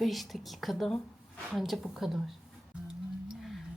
Bir 5 dakikada anca bu kadar.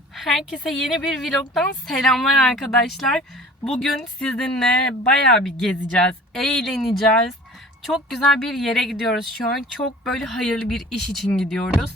Herkese yeni bir vlogdan selamlar arkadaşlar. Bugün sizinle bayağı bir gezeceğiz, eğleneceğiz. Çok güzel bir yere gidiyoruz şu an. Çok böyle hayırlı bir iş için gidiyoruz.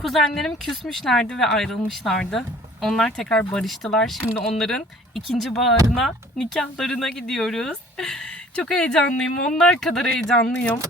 Kuzenlerim küsmüşlerdi ve ayrılmışlardı. Onlar tekrar barıştılar. Şimdi onların ikinci baharına, nikahlarına gidiyoruz. Çok heyecanlıyım. Onlar kadar heyecanlıyım.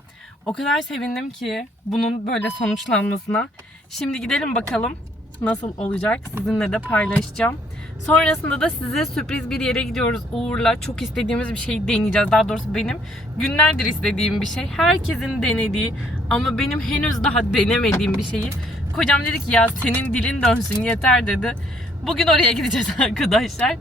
O kadar sevindim ki bunun böyle sonuçlanmasına. Şimdi gidelim bakalım nasıl olacak. Sizinle de paylaşacağım. Sonrasında da size sürpriz bir yere gidiyoruz Uğur'la. Çok istediğimiz bir şey deneyeceğiz. Daha doğrusu benim günlerdir istediğim bir şey. Herkesin denediği ama benim henüz daha denemediğim bir şeyi. Kocam dedi ki ya senin dilin dönsün yeter dedi. Bugün oraya gideceğiz arkadaşlar.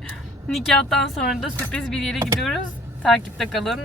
Nikahtan sonra da sürpriz bir yere gidiyoruz. Takipte kalın.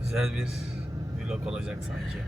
Güzel bir vlog olacak sanki.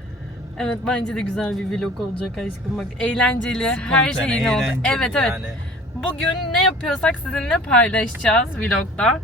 Evet bence de güzel bir vlog olacak aşkım. Bak eğlenceli, her Spontane, şeyin oldu. Evet evet. Yani. Bugün ne yapıyorsak sizinle paylaşacağız vlogda.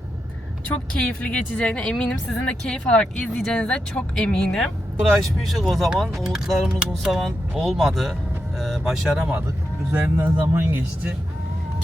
Çok keyifli geçeceğine eminim. Sizin de keyif alarak izleyeceğinize çok eminim. Uğraşmıştık o zaman. Umutlarımız o zaman olmadı. Ee, başaramadık. Üzerinden zaman geçti.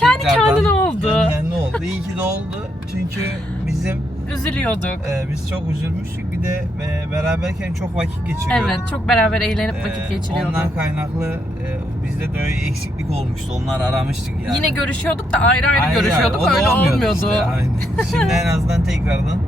Kendi Tekrardan kendine oldu. Kendi kendine oldu. İyi ki de oldu. Çünkü bizim Üzülüyorduk. e, biz çok üzülmüştük. Bir de e, beraberken çok vakit geçiriyorduk. Evet, çok beraber eğlenip Ee, vakit geçiriyorduk. Ondan kaynaklı e, bizde de öyle eksiklik olmuştu. Onlar aramıştık yani. Yine görüşüyorduk da ayrı ayrı, Ayrı görüşüyorduk. ayrı. Öyle olmuyordu olmuyordu. işte, aynen. Şimdi en azından tekrardan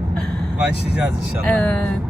başlayacağız inşallah. Evet.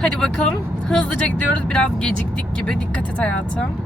Hadi bakalım. Hızlıca gidiyoruz. Biraz geciktik gibi. Dikkat et hayatım.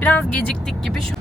Biraz geciktik gibi. Şu...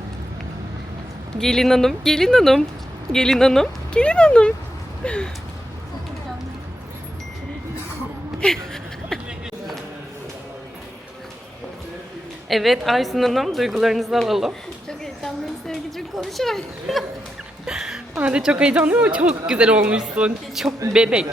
Gelin hanım, gelin hanım. Gelin hanım, gelin hanım. evet Aysun Hanım duygularınızı alalım. Çok heyecanlıyım sevgicim konuşamıyorum. Ben de çok heyecanlıyım ama çok güzel olmuşsun. Çok bebek.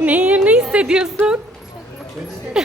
Ne, ne hissediyorsun?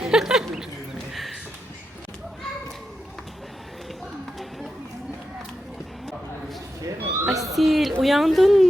Asil uyandın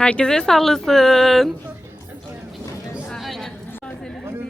Herkese sallasın.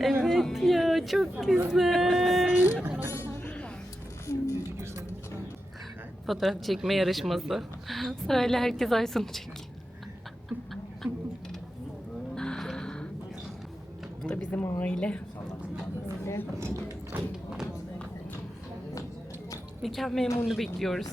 Evet ya çok güzel. Fotoğraf çekme yarışması. Söyle herkes Aysun'u çek. Bu da bizim aile. Öyle. Nikah memurunu bekliyoruz.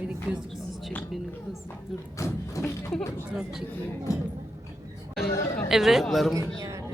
Öyle gözlüksüz çek beni kız. Dur. Fotoğraf çekmiyor. Evet, Çocuklarım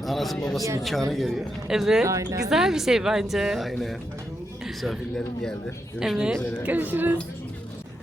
anası babasının nikahını görüyor. evet. Güzel bir şey bence. Aynen. Misafirlerim geldi. Görüşmek Evet, üzere. görüşürüz.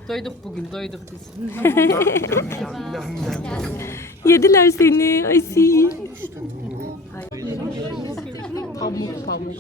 Doyduk bugün doyduk biz. Yediler seni Asil. pamuk pamuk.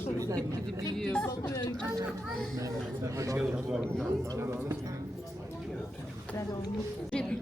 Gidi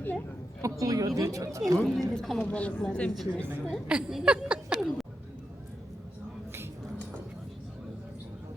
büyüyor. Kalabalıkların içerisinde.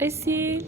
Asil.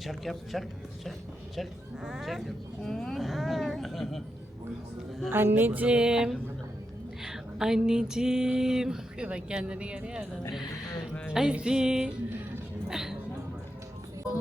Çak yap, çak, çak, çak, çak. Anneciğim. Anneciğim. Bakıyor bak kendini görüyor da.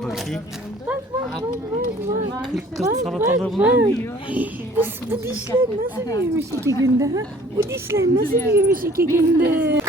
Bakayım. Kız salatalarından yiyor. Bu, bu dişler nasıl büyümüş iki günde ha? Bu dişler nasıl büyümüş iki günde?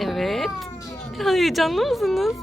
Evet. Heyecanlı mısınız?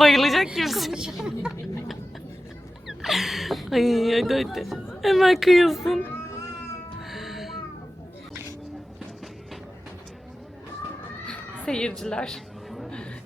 Bayılacak gibisin. Ay hadi hadi. Hemen kıyılsın. Seyirciler.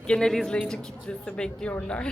Genel izleyici kitlesi bekliyorlar.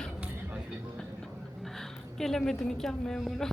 Gelemedi nikah memuru.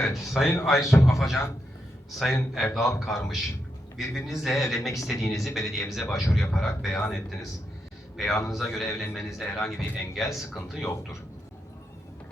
Evet, Sayın Aysun Afacan, Sayın Erdal Karmış, birbirinizle evlenmek istediğinizi belediyemize başvuru yaparak beyan ettiniz. Beyanınıza göre evlenmenizde herhangi bir engel, sıkıntı yoktur.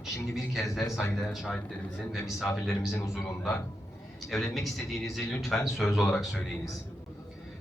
Şimdi bir kez de saygıdeğer şahitlerimizin ve misafirlerimizin huzurunda evlenmek istediğinizi lütfen söz olarak söyleyiniz.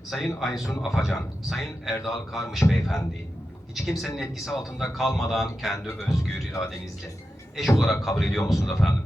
Sayın Aysun Afacan, Sayın Erdal Karmış Beyefendi, hiç kimsenin etkisi altında kalmadan kendi özgür iradenizle eş olarak kabul ediyor musunuz efendim?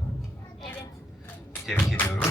Evet. Tebrik ediyoruz.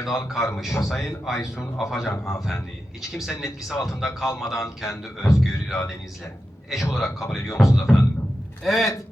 Erdal Karmış, Sayın Aysun Afacan hanımefendi, hiç kimsenin etkisi altında kalmadan kendi özgür iradenizle eş olarak kabul ediyor musunuz efendim? Evet.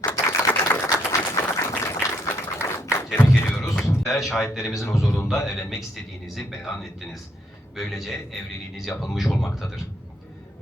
Tebrik ediyoruz. Değerli şahitlerimizin huzurunda evlenmek istediğinizi beyan ettiniz. Böylece evliliğiniz yapılmış olmaktadır.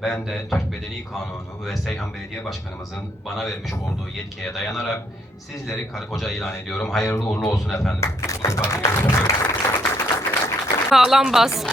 Ben de Türk Bedeni Kanunu ve Seyhan Belediye Başkanımızın bana vermiş olduğu yetkiye dayanarak sizleri karı koca ilan ediyorum. Hayırlı uğurlu olsun efendim. Sağlam bas.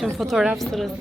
Şimdi fotoğraf sırası.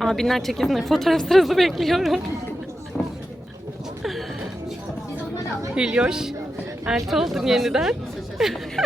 Abinler çekilsin fotoğraf sırası bekliyorum. Hülyoş. Elti oldun yeniden.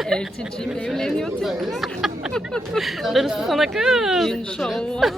Elticiyim evleniyor tekrar. Darısı sana kız. İnşallah.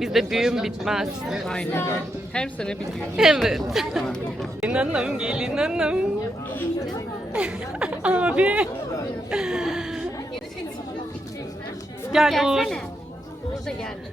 Bizde düğün bitmez. Aynen. Her sene bir düğün. Evet. Gelin hanım, gelin hanım. Abi. Gel Uğur. Gelsene. Uğur da geldi.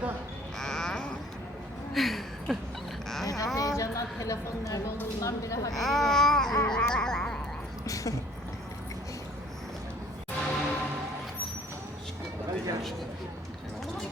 Gel gel. Heyecandan telefon nerede olduğundan bile haberi yok.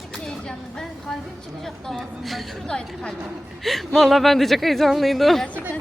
Çok heyecanlı. Ben kalbim çıkacaktı ağzımdan. Şuradaydı kalbim. Vallahi ben de çok heyecanlıydım. Gerçekten.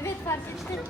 Evet fark ettim.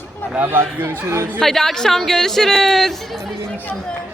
Çıkmadı. Hadi hadi görüşürüz. Hadi akşam görüşürüz. Hoşçakalın.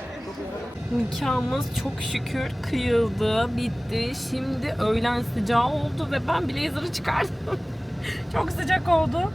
Nikahımız çok şükür kıyıldı, bitti. Şimdi öğlen sıcağı oldu ve ben blazer'ı çıkardım. çok sıcak oldu.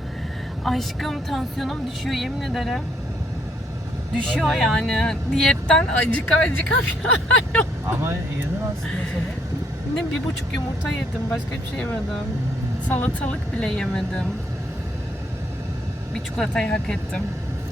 Aşkım tansiyonum düşüyor yemin ederim. Düşüyor Hadi. yani. Diyetten acıka acıka Ama yedin aslında sana. Ne bir buçuk yumurta yedim. Başka bir şey yemedim. Salatalık bile yemedim. Bir çikolatayı hak ettim.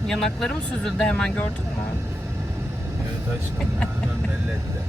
Yanaklarım süzüldü hemen gördün mü? Evet aşkım ya. Hemen belli etti.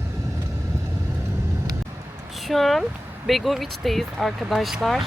Şu an Begoviç'teyiz arkadaşlar.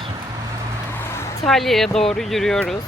İtalya'ya doğru yürüyoruz.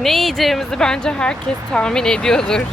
Ne yiyeceğimizi bence herkes tahmin ediyordur.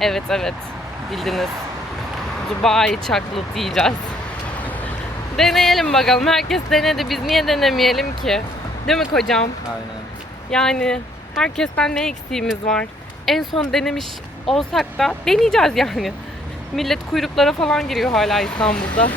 Evet evet bildiniz. Dubai chocolate yiyeceğiz. Deneyelim bakalım. Herkes denedi. Biz niye denemeyelim ki? Değil mi kocam? Aynen. Yani herkesten ne eksiğimiz var? En son denemiş olsak da deneyeceğiz yani. Millet kuyruklara falan giriyor hala İstanbul'da.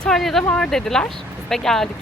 İtalya'da var dediler. Biz de geldik.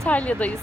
İtalya'dayız.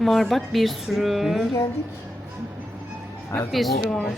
Var bak bir sürü. geldik? Bak bir sürü var.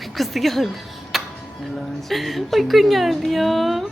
Uykusu geldi. Uykun geldi ya.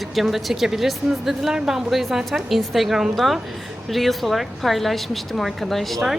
Dükkanı çekebilirsiniz dediler. Ben burayı zaten Instagram'da Reels olarak paylaşmıştım arkadaşlar.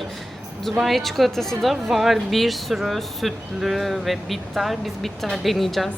Dubai çikolatası da var. Bir sürü sütlü ve bitter. Biz bitter deneyeceğiz.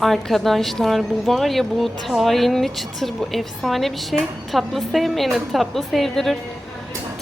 Arkadaşlar bu var ya bu tahinli çıtır bu efsane bir şey. Tatlı sevmeyene tatlı sevdirir.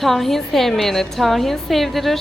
Tahin sevmeyene tahin sevdirir.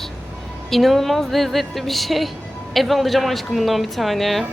İnanılmaz lezzetli bir şey. Eve alacağım aşkım bundan bir tane.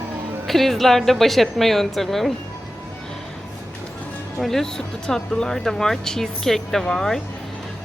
Krizlerde baş etme yöntemim. Böyle sütlü tatlılar da var. Cheesecake de var.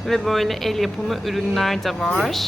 Ve böyle el yapımı ürünler de var.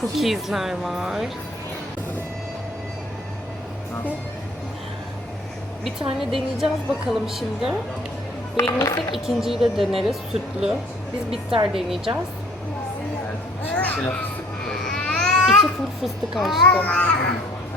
Cookies'ler var. Bir tane deneyeceğiz bakalım şimdi. Beğenirsek ikinciyi de deneriz sütlü. Biz bitter koyalım. İçi full fıstık aşkım.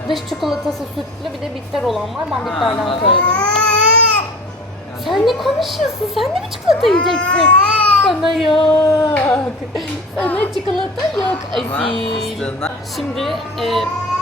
Dış çikolatası sütlü bir de bitter olan var. Ben bitterden söyledim. Sen ne konuşuyorsun? Sen de mi çikolata yiyeceksin? Sana yok. Sana çikolata yok Aziz. Şimdi e,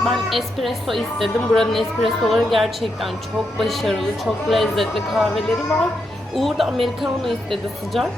ben espresso istedim. Buranın espressoları gerçekten çok başarılı, çok lezzetli kahveleri var. Uğur da americano istedi sıcak.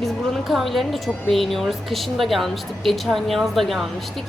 Biz buranın kahvelerini de çok beğeniyoruz. Kışın da gelmiştik, geçen yaz da gelmiştik.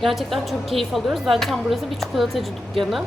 Gerçekten çok keyif alıyoruz. Zaten burası bir çikolatacı dükkanı.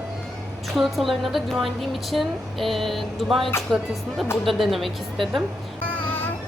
Çikolatalarına da güvendiğim için e, Dubai çikolatasını da burada denemek istedim.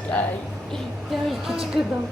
Gel, gel küçük adam.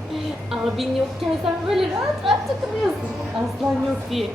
Abin yokken sen böyle rahat rahat takılıyorsun. Aslan yok diye.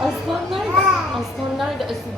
Aslan nerede? Aslan nerede? Asıl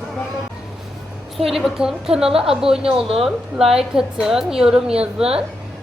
Söyle bakalım kanala abone olun, like atın, yorum yazın.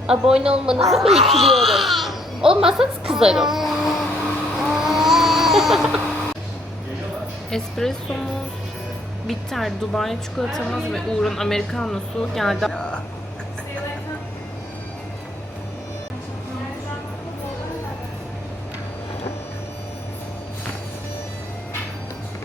Abone olmanızı bekliyorum. Olmazsanız kızarım. Espressomuz, bitter Dubai çikolatamız ve Uğur'un Americano'su geldi.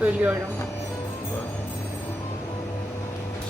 Ölüyorum.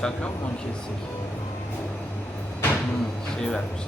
Şaka mı onu kesecek? Hmm, şey vermiş.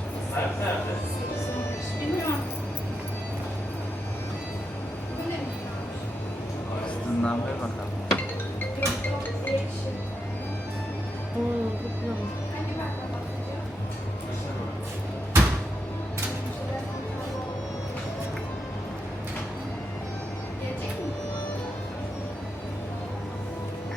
Üstünden ver bakalım.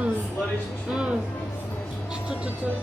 Hmm. Hmm. Çıtır çıtır.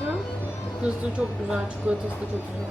Hı? Çok güzel, çikolatası da çok güzel.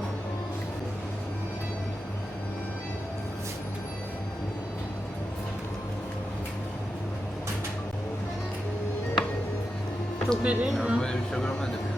Çok iyi değil mi? Ben böyle bir şey görmedim ya.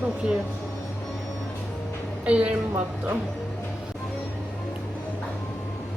Çok iyi. Ellerim battı.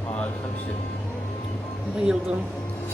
Harika bir şey. Bayıldım.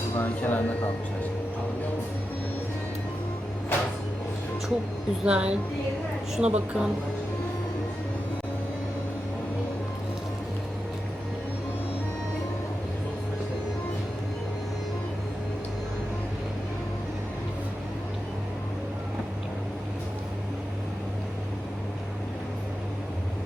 Şuradan kenarında kalmış Çok güzel. Şuna bakın.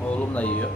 Oğlum da yiyor.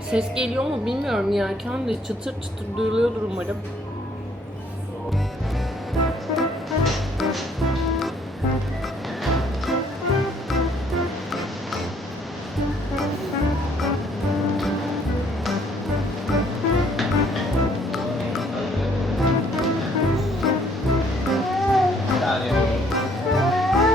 Ses geliyor mu bilmiyorum yerken de çıtır çıtır duyuluyordur umarım.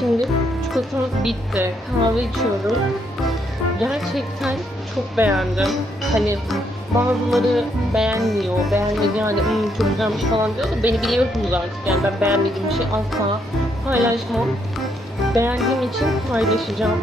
Şimdi çikolatamız bitti. Kahve içiyoruz. Gerçekten çok beğendim. Hani bazıları beğenmiyor, beğenmedi yani "Hmm, çok güzelmiş falan diyor da beni biliyorsunuz artık yani ben beğenmediğim bir şey asla paylaşmam. Beğendiğim için paylaşacağım.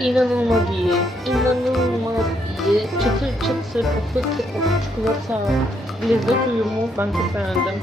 İnanılmaz iyi, inanılmaz iyi. Çıtır çıtır, fıstık, o çikolata, lezzet uyumu ben çok beğendim.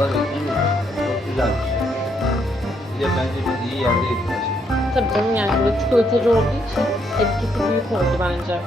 bayıldım. Güzel. Bir de bence biz iyi yerdeyiz. gerçekten. Tabii canım yani burada çikolatacı olduğu için etkisi büyük oldu bence.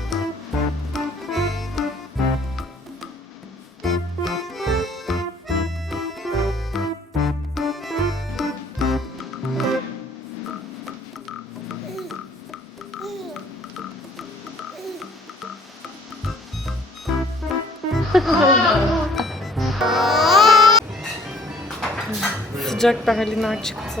Sıcak berliner çıktı.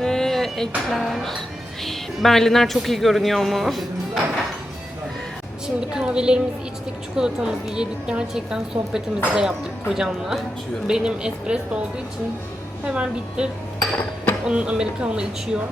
Ve ekler. Berliner çok iyi görünüyor ama. Şimdi kahvelerimizi içtik, çikolatamızı yedik. Gerçekten sohbetimizi de yaptık kocamla. İçiyorum. Benim espresso olduğu için hemen bitti. Onun americano içiyor.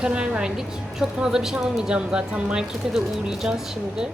Karar verdik. Çok fazla bir şey almayacağım zaten. Markete de uğrayacağız şimdi.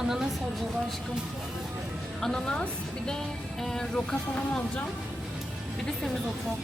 Ananas alacağız aşkım. Ananas, bir de e, roka falan alacağım. Bir de semizotu.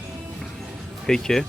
Peki.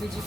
kedicik.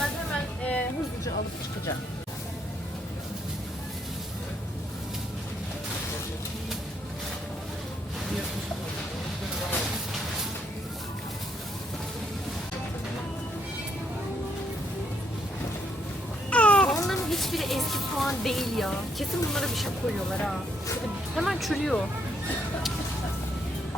Ben hemen e, hızlıca alıp çıkacağım.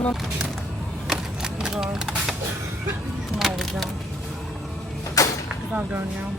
Ana. Güzel. Şunu alacağım. Güzel görünüyor.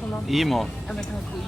Tamam. İyi mi o? Evet evet iyi.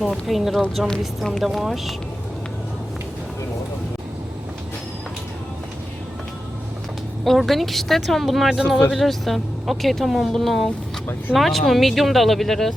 Lor peynir alacağım listemde var. Organik işte tam bunlardan Sıfır. alabilirsin. Okey tamam bunu al. Large mı medium da alabiliriz.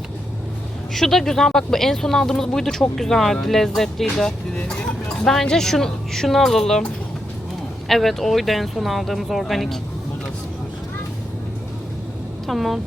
Şu da güzel bak bu en son aldığımız buydu çok güzeldi lezzetliydi. Bence şunu, şunu alalım. Evet oydu en son aldığımız organik. Tamam.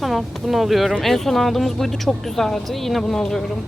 Tamam bunu alıyorum. En son aldığımız buydu çok güzeldi. Yine bunu alıyorum.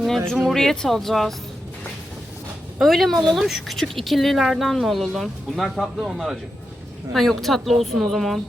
Yine Cumhuriyet alacağız. Öyle mi alalım şu küçük ikililerden mi alalım? Bunlar tatlı onlar acı. Ha yok tatlı olsun o zaman.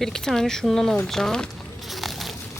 Bir iki tane şundan alacağım.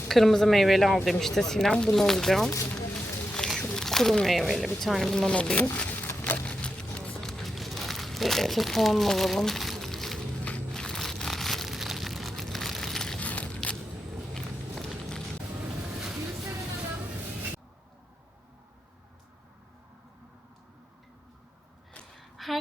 Kırmızı meyveli al demişti Sinem. Bunu alacağım. Şu kuru meyveli bir tane bundan alayım. Ve ete soğan alalım.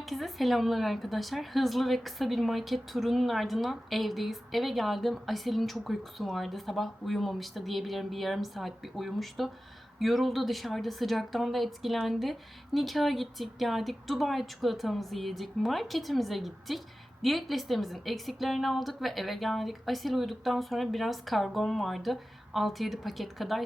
Herkese selamlar arkadaşlar. Hızlı ve kısa bir market turunun ardından evdeyiz. Eve geldim. Asel'in çok uykusu vardı. Sabah uyumamıştı diyebilirim. Bir yarım saat bir uyumuştu. Yoruldu dışarıda sıcaktan da etkilendi. Nikaha gittik geldik. Dubai çikolatamızı yedik. Marketimize gittik. Diyet listemizin eksiklerini aldık ve eve geldik. Asil uyuduktan sonra biraz kargom vardı. 6-7 paket kadar.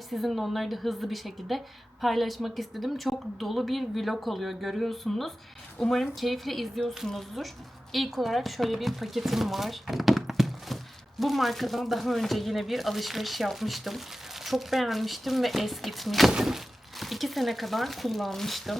Sizinle onları da hızlı bir şekilde paylaşmak istedim. Çok dolu bir vlog oluyor görüyorsunuz. Umarım keyifle izliyorsunuzdur. İlk olarak şöyle bir paketim var. Bu markadan daha önce yine bir alışveriş yapmıştım. Çok beğenmiştim ve eskitmiştim. 2 sene kadar kullanmıştım.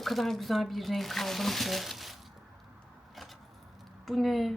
O kadar güzel bir renk aldım ki. Bu ne?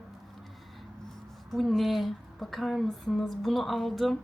Bu ne? Bakar mısınız? Bunu aldım.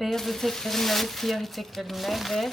Beyaz eteklerimle ve siyah eteklerimle ve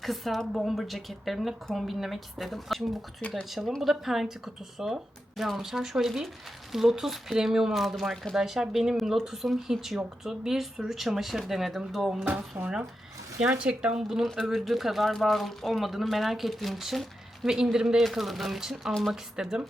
kısa bomber ceketlerimle kombinlemek istedim. Şimdi bu kutuyu da açalım. Bu da Penti kutusu. Almışlar. Şöyle bir Lotus Premium aldım arkadaşlar. Benim Lotus'um hiç yoktu. Bir sürü çamaşır denedim doğumdan sonra. Gerçekten bunun övüldüğü kadar var olup olmadığını merak ettiğim için ve indirimde yakaladığım için almak istedim.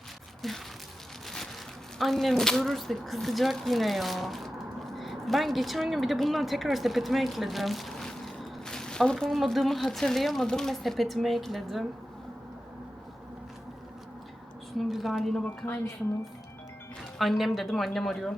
Annem görürse kızacak yine ya. Ben geçen gün bir de bundan tekrar sepetime ekledim. Alıp almadığımı hatırlayamadım ve sepetime ekledim. Şunun güzelliğine bakar mısınız? Annem dedim, annem arıyor.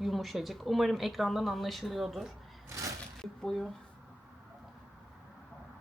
Yumuşacık. Umarım ekrandan anlaşılıyordur. Boyu.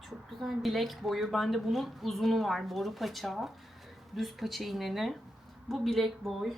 Çok güzel bilek boyu. Bende bunun uzunu var. Boru paça. Düz paça iğneni. Bu bilek boy.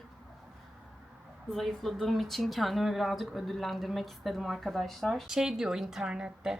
Zayıfladığım için kendimi birazcık ödüllendirmek istedim arkadaşlar. Şey diyor internette.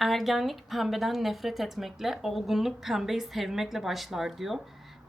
Ergenlik pembeden nefret etmekle, olgunluk pembeyi sevmekle başlar diyor.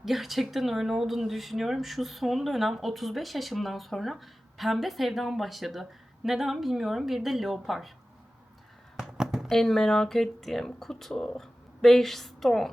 Gerçekten öyle olduğunu düşünüyorum. Şu son dönem 35 yaşımdan sonra pembe sevdam başladı. Neden bilmiyorum. Bir de leopar. En merak ettiğim kutu. Beige Stone.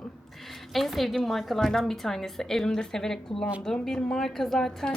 En sevdiğim markalardan bir tanesi. Evimde severek kullandığım bir marka zaten.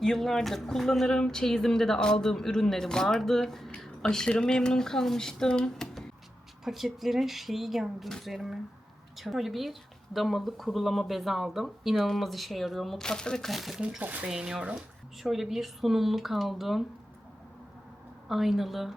Yıllardır kullanırım. Çeyizimde de aldığım ürünleri vardı. Aşırı memnun kalmıştım. Paketlerin şeyi geldi üzerime. Şöyle bir damalı kurulama bezi aldım. İnanılmaz işe yarıyor mutfakta ve kalitesini çok beğeniyorum. Şöyle bir sunumluk aldım. Aynalı,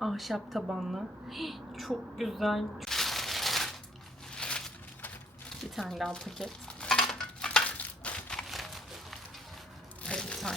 ahşap tabanlı. Çok güzel. Bir tane daha paket. Daha.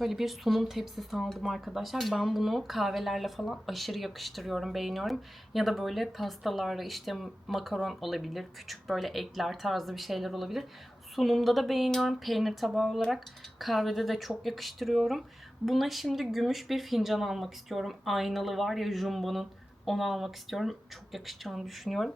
Şöyle bir sunum tepsisi aldım arkadaşlar. Ben bunu kahvelerle falan aşırı yakıştırıyorum, beğeniyorum. Ya da böyle pastalarla işte makaron olabilir, küçük böyle ekler tarzı bir şeyler olabilir. Sunumda da beğeniyorum peynir tabağı olarak. Kahvede de çok yakıştırıyorum. Buna şimdi gümüş bir fincan almak istiyorum. Aynalı var ya Jumbo'nun. Onu almak istiyorum. Çok yakışacağını düşünüyorum.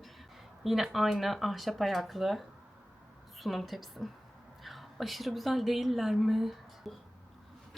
Yine aynı ahşap ayaklı sunum tepsim. Aşırı güzel değiller mi?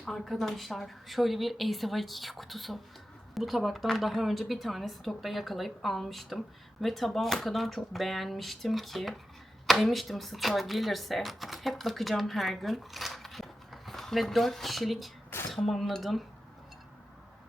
Arkadaşlar şöyle bir ACY2 kutusu. Bu tabaktan daha önce bir tane stokta yakalayıp almıştım. Ve tabağı o kadar çok beğenmiştim ki demiştim stoğa gelirse hep bakacağım her gün. Ve 4 kişilik tamamladım.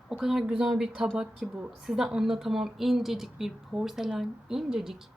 O kadar güzel bir tabak ki bu. Size anlatamam. incecik bir porselen. incecik.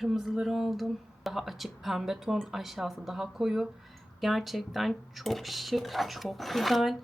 Kırmızıları aldım. Daha açık pembe ton. Aşağısı daha koyu. Gerçekten çok şık. Çok güzel.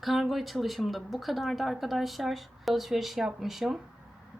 Kargo açılışımda bu kadardı arkadaşlar. Alışveriş yapmışım.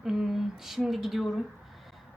Hmm, Şimdi gidiyorum.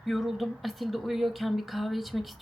Yoruldum. Asil de uyuyorken bir kahve içmek istiyorum.